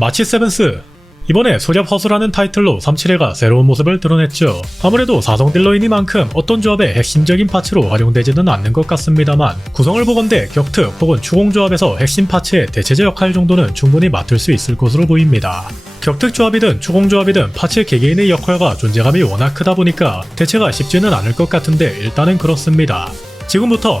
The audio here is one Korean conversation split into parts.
마치 세븐스 이번에 소렵 허수라는 타이틀로 371가 새로운 모습을 드러냈죠. 아무래도 사성 딜러이니만큼 어떤 조합의 핵심적인 파츠로 활용되지는 않는 것 같습니다만 구성을 보건대 격특 혹은 추공 조합에서 핵심 파츠의 대체제 역할 정도는 충분히 맡을 수 있을 것으로 보입니다. 격특 조합이든 추공 조합이든 파츠 개개인의 역할과 존재감이 워낙 크다 보니까 대체가 쉽지는 않을 것 같은데 일단은 그렇습니다. 지금부터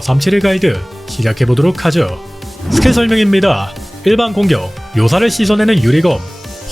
371 가이드 시작해보도록 하죠. 스킬 설명입니다. 일반 공격, 요사를 씻어내는 유리검,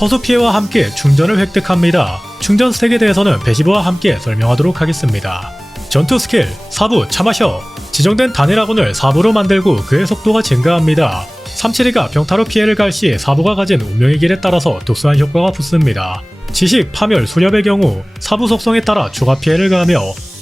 허수 피해와 함께 충전을 획득합니다. 충전 스택에 대해서는 배시브와 함께 설명하도록 하겠습니다. 전투 스킬, 사부, 차마셔. 지정된 단일아군을 사부로 만들고 그의 속도가 증가합니다. 372가 병타로 피해를 갈 시 사부가 가진 운명의 길에 따라서 특수한 효과가 붙습니다. 지식, 파멸, 수렵의 경우 사부 속성에 따라 추가 피해를 가하며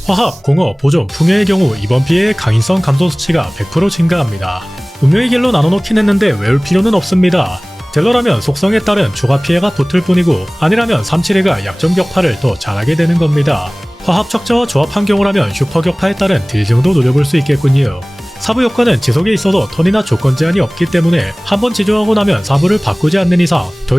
화합, 공업, 보존, 풍요의 경우 이번 피해의 강인성 감소 수치가 100% 증가합니다. 운명의 길로 나눠놓긴 했는데 외울 필요는 없습니다. 델러라면 속성에 따른 추가 피해가 붙을 뿐이고 아니라면 371가 약점 격파를 더 잘하게 되는 겁니다. 화합 척자와 조합한 경우라면 슈퍼 격파에 따른 딜증도 노려볼 수 있겠군요. 사부 효과는 지속에 있어서 턴이나 조건 제한이 없기 때문에 한번 지정하고 나면 사부를 바꾸지 않는 이상 더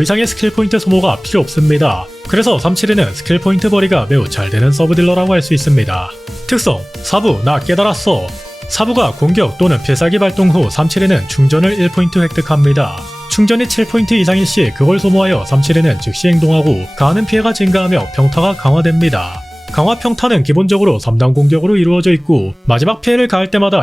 이상의 스킬 포인트 소모가 필요 없습니다. 그래서 371은 스킬 포인트 벌이가 매우 잘 되는 서브 딜러라고 할 수 있습니다. 특성 사부 나 깨달았어 사부가 공격 또는 필살기 발동 후 371에는 충전을 1포인트 획득합니다. 충전이 7포인트 이상일 시 그걸 소모하여 371에는 즉시 행동하고 가하는 피해가 증가하며 평타가 강화됩니다. 강화 평타는 기본적으로 3단 공격으로 이루어져 있고 마지막 피해를 가할 때마다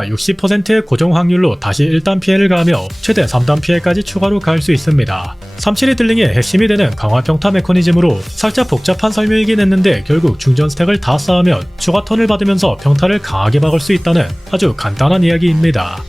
60%의 고정 확률로 다시 1단 피해를 가하며 최대 3단 피해까지 추가로 가할 수 있습니다. 372 딜링의 핵심이 되는 강화 평타 메커니즘으로 살짝 복잡한 설명이긴 했는데 결국 충전 스택을 다 쌓으면 추가 턴을 받으면서 평타를 강하게 막을 수 있다는 아주 간단한 이야기입니다.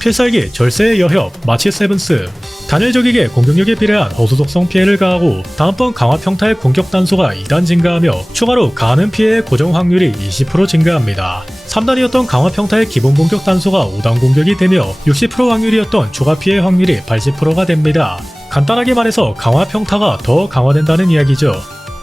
필살기, 절세의 여협, 마치 세븐스 단일 적에게 공격력에 비례한 허수 속성 피해를 가하고 다음번 강화 평타의 공격 단수가 2단 증가하며 추가로 가하는 피해의 고정 확률이 20% 증가합니다. 3단이었던 강화 평타의 기본 공격 단수가 5단 공격이 되며 60% 확률이었던 추가 피해 확률이 80%가 됩니다. 간단하게 말해서 강화 평타가 더 강화된다는 이야기죠.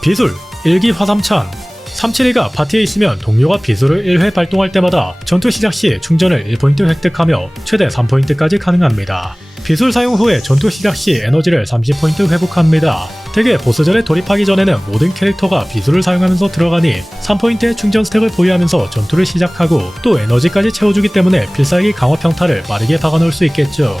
비술, 일기 화삼찬, 372가 파티에 있으면 동료가 비수를 1회 발동할 때마다 전투 시작 시 충전을 1포인트 획득하며 최대 3포인트까지 가능합니다. 비술 사용 후에 전투 시작 시 에너지를 30포인트 회복합니다. 대개 보스전에 돌입하기 전에는 모든 캐릭터가 비수를 사용하면서 들어가니 3포인트의 충전 스택을 보유하면서 전투를 시작하고 또 에너지까지 채워주기 때문에 필살기 강화 평타를 빠르게 박아놓을 수 있겠죠.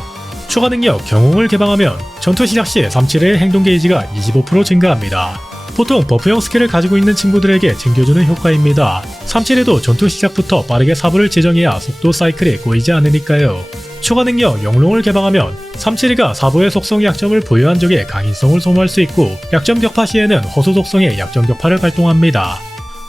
추가 능력 경홍을 개방하면 전투 시작 시 371의 행동 게이지가 25% 증가합니다. 보통 버프형 스킬을 가지고 있는 친구들에게 챙겨주는 효과입니다. 371에도 전투 시작부터 빠르게 사부를 지정해야 속도 사이클이 꼬이지 않으니까요. 추가 능력 영롱을 개방하면 372가 사부의 속성 약점을 보유한 적에 강인성을 소모할 수 있고 약점 격파 시에는 허수 속성의 약점 격파를 발동합니다.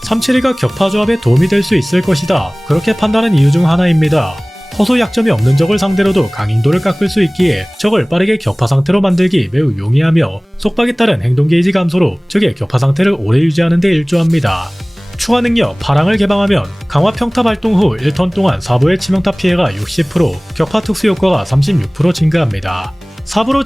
372가 격파 조합에 도움이 될 수 있을 것이다. 그렇게 판단한 이유 중 하나입니다. 허소 약점이 없는 적을 상대로도 강인도를 깎을 수 있기에 적을 빠르게 격파 상태로 만들기 매우 용이하며 속박에 따른 행동 게이지 감소로 적의 격파 상태를 오래 유지하는 데 일조합니다. 추가 능력 파랑을 개방하면 강화 평타 발동 후 1턴 동안 사부의 치명타 피해가 60%, 격파 특수 효과가 36% 증가합니다. 사부로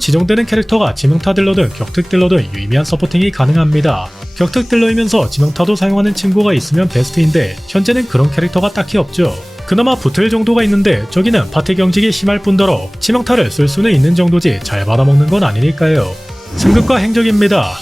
지정되는 캐릭터가 지명타 딜러든 격특 딜러든 유의미한 서포팅이 가능합니다. 격특 딜러이면서 지명타도 사용하는 친구가 있으면 베스트인데 현재는 그런 캐릭터가 딱히 없죠. 그나마 붙을 정도가 있는데 저기는 파티 경직이 심할 뿐더러 치명타를 쓸 수는 있는 정도지 잘 받아먹는 건 아니니까요. 승급과 행적입니다.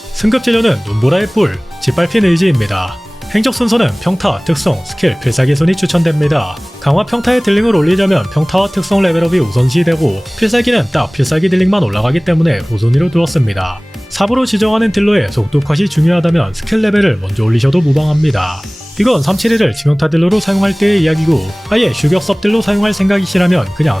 승급 재료는 눈보라의 뿔, 짓밟힌 의지입니다. 행적 순서는 평타, 특성, 스킬, 필살기 순이 추천됩니다. 강화 평타의 딜링을 올리려면 평타와 특성 레벨업이 우선시되고 필살기는 딱 필살기 딜링만 올라가기 때문에 우선위로 두었습니다. 삽으로 지정하는 딜러의 속도 컷이 중요하다면 스킬 레벨을 먼저 올리셔도 무방합니다. 이건 371을 지명타 딜러로 사용할 때의 이야기고 아예 슈격섭 딜로 사용할 생각이시라면 그냥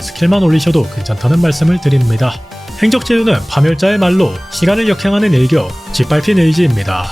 스킬만 올리셔도 괜찮다는 말씀을 드립니다. 행적 재료는 파멸자의 말로 시간을 역행하는 일격, 짓밟힌 의지입니다.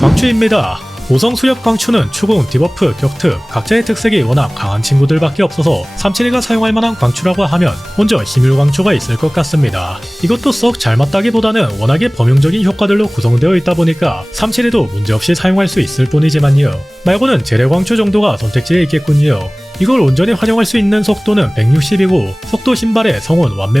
광추입니다. 오성 수렵 광추는 추궁, 디버프, 격특 각자의 특색이 워낙 강한 친구들밖에 없어서 372가 사용할 만한 광추라고 하면 먼저 힘율 광추가 있을 것 같습니다. 이것도 썩 잘 맞다기보다는 워낙에 범용적인 효과들로 구성되어 있다 보니까 372도 문제없이 사용할 수 있을 뿐이지만요. 말고는 재래 광추 정도가 선택지에 있겠군요. 이걸 온전히 활용할 수 있는 속도는 160이고 속도 신발의 성원, 완매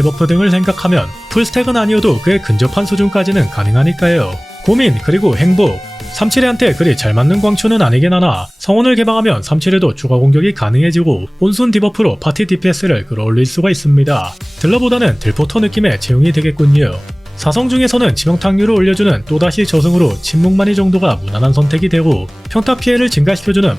버프 등을 생각하면 풀스택은 아니어도 그에 근접한 수준까지는 가능하니까요. 고민 그리고 행복 372한테 그리 잘 맞는 광추는 아니긴 하나 성원을 개방하면 372도 추가 공격이 가능해지고 온순 디버프로 파티 DPS를 끌어올릴 수가 있습니다. 딜러보다는 딜포터 느낌의 채용이 되겠군요. 사성 중에서는 치명타율을 올려주는 또다시 저승으로 침묵만이 정도가 무난한 선택이 되고 평타 피해를 증가시켜주는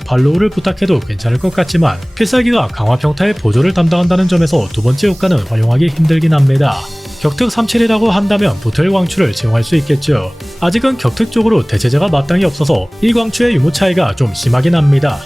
발로우를 부탁해도 괜찮을 것 같지만 필살기가 강화 평타의 보조를 담당한다는 점에서 두 번째 효과는 활용하기 힘들긴 합니다. 격특 37이라고 한다면 보틀 광추를 채용할 수 있겠죠. 아직은 격특 쪽으로 대체제가 마땅히 없어서 이 광추의 유무 차이가 좀 심하긴 합니다.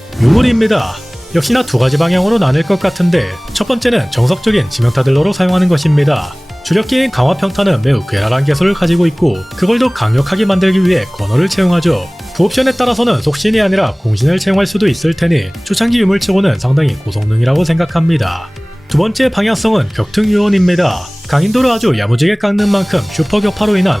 유물입니다. 역시나 두 가지 방향으로 나뉠 것 같은데 첫 번째는 정석적인 지명타 딜러로 사용하는 것입니다. 주력기인 강화 평타는 매우 괴랄한 개수를 가지고 있고 그걸 더 강력하게 만들기 위해 건어를 채용하죠. 부옵션에 따라서는 속신이 아니라 공신을 채용할 수도 있을 테니 초창기 유물치고는 상당히 고성능이라고 생각합니다. 두 번째 방향성은 격특 유언입니다. 강인도를 아주 야무지게 깎는 만큼 슈퍼 격파로 인한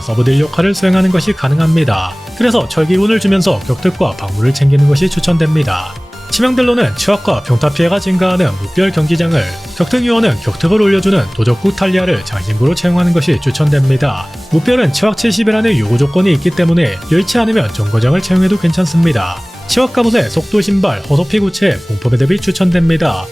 서브딜 역할을 수행하는 것이 가능합니다. 그래서 철기운을 주면서 격특과 방물을 챙기는 것이 추천됩니다. 치명들로는 치확과 병타 피해가 증가하는 무별 경기장을 격특 유언은 격특을 올려주는 도적국 탈리아를 장신구로 채용하는 것이 추천됩니다. 무별은 치확 70이라는 요구 조건이 있기 때문에 열치 않으면 정거장을 채용해도 괜찮습니다. 치확 갑옷의 속도 신발, 허소피 구체, 공포 배듭이 추천됩니다.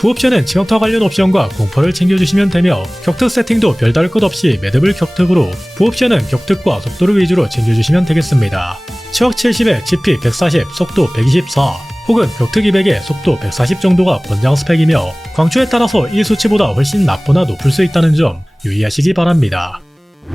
부옵션은 치명타 관련 옵션과 공포를 챙겨주시면 되며 격특 세팅도 별다를 것 없이 매듭을 격특으로 부옵션은 격특과 속도를 위주로 챙겨주시면 되겠습니다. 치확 70에 GP 140, 속도 124 혹은 격특 200에 속도 140 정도가 권장 스펙이며 광추에 따라서 이 수치보다 훨씬 낮거나 높을 수 있다는 점 유의하시기 바랍니다.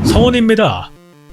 성원입니다.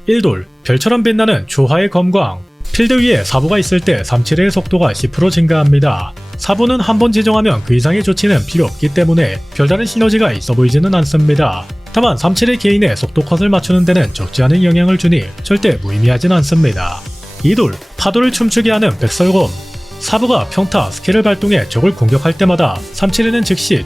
1돌 별처럼 빛나는 조화의 검광 필드 위에 사부가 있을 때 37의 속도가 10% 증가합니다. 사부는 한 번 지정하면 그 이상의 조치는 필요 없기 때문에 별다른 시너지가 있어 보이지는 않습니다. 다만 37의 개인의 속도 컷을 맞추는 데는 적지 않은 영향을 주니 절대 무의미하진 않습니다. 2돌 파도를 춤추게 하는 백설검 사부가 평타 스킬을 발동해 적을 공격할 때마다 37에는 즉시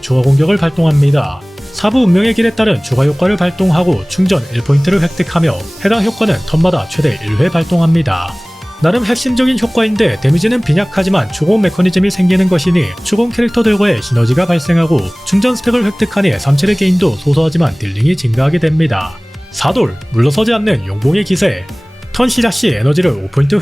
추가 공격을 발동합니다. 사부 운명의 길에 따른 추가 효과를 발동하고 충전 1포인트를 획득하며 해당 효과는 턴마다 최대 1회 발동합니다. 나름 핵심적인 효과인데 데미지는 빈약하지만 추공 메커니즘이 생기는 것이니 추공 캐릭터들과의 시너지가 발생하고 충전 스택을 획득하니 37의 게임도 소소하지만 딜링이 증가하게 됩니다. 4돌 물러서지 않는 용봉의 기세 턴 시작 시 에너지를 5포인트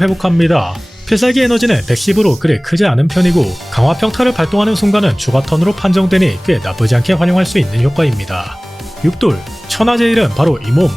회복합니다. 필살기 에너지는 110으로 그리 크지 않은 편이고 강화 평타를 발동하는 순간은 추가 턴으로 판정되니 꽤 나쁘지 않게 활용할 수 있는 효과입니다. 6돌 천하제일은 바로 이 몸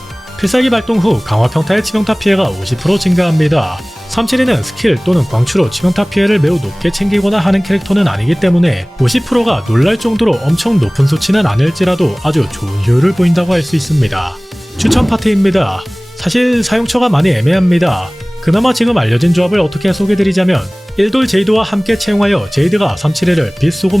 필살기 발동 후 강화 평타의 치명타 피해가 50% 증가합니다. 37에는 스킬 또는 광추로 치명타 피해를 매우 높게 챙기거나 하는 캐릭터는 아니기 때문에 50%가 놀랄 정도로 엄청 높은 수치는 아닐지라도 아주 좋은 효율을 보인다고 할 수 있습니다. 추천 파트입니다. 사실 사용처가 많이 애매합니다. 그나마 지금 알려진 조합을 어떻게 소개드리자면 1돌 제이드와 함께 채용하여 제이드가 37회를 빛소금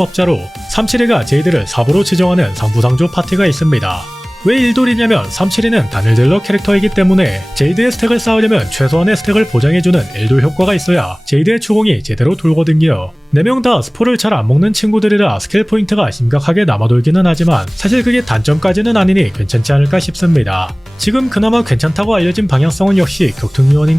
업자로 37회가 제이드를 4부로 지정하는 상부상조 파티가 있습니다. 왜 1돌이냐면 37회는 단일 딜러 캐릭터이기 때문에 제이드의 스택을 쌓으려면 최소한의 스택을 보장해주는 1돌 효과가 있어야 제이드의 추공이 제대로 돌거든요. 4명 다 스포를 잘 안 먹는 친구들이라 스킬 포인트가 심각하게 남아돌기는 하지만 사실 그게 단점까지는 아니니 괜찮지 않을까 싶습니다. 지금 그나마 괜찮다고 알려진 방향성은 역시 격특요원인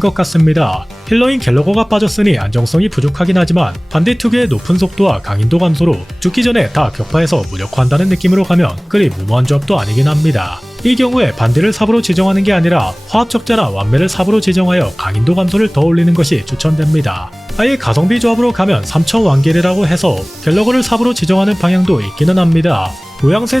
것 같습니다. 힐러인 갤러거가 빠졌으니 안정성이 부족하긴 하지만 반대 특유의 높은 속도와 강인도 감소로 죽기 전에 다 격파해서 무력화한다는 느낌으로 가면 그리 무모한 조합도 아니긴 합니다. 이 경우에 반대를 삽으로 지정하는 게 아니라 화합 적자나 완매를 삽으로 지정하여 강인도 감소를 더 올리는 것이 추천됩니다. 아예 가성비 조합으로 가면 3천 완겔이라고 해서 갤러거를 삽으로 지정하는 방향도 있기는 합니다. 모양새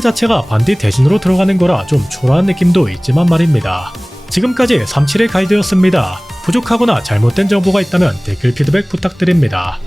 자체가 반디 대신으로 들어가는 거라 좀 초라한 느낌도 있지만 말입니다. 지금까지 37의 가이드였습니다. 부족하거나 잘못된 정보가 있다면 댓글 피드백 부탁드립니다.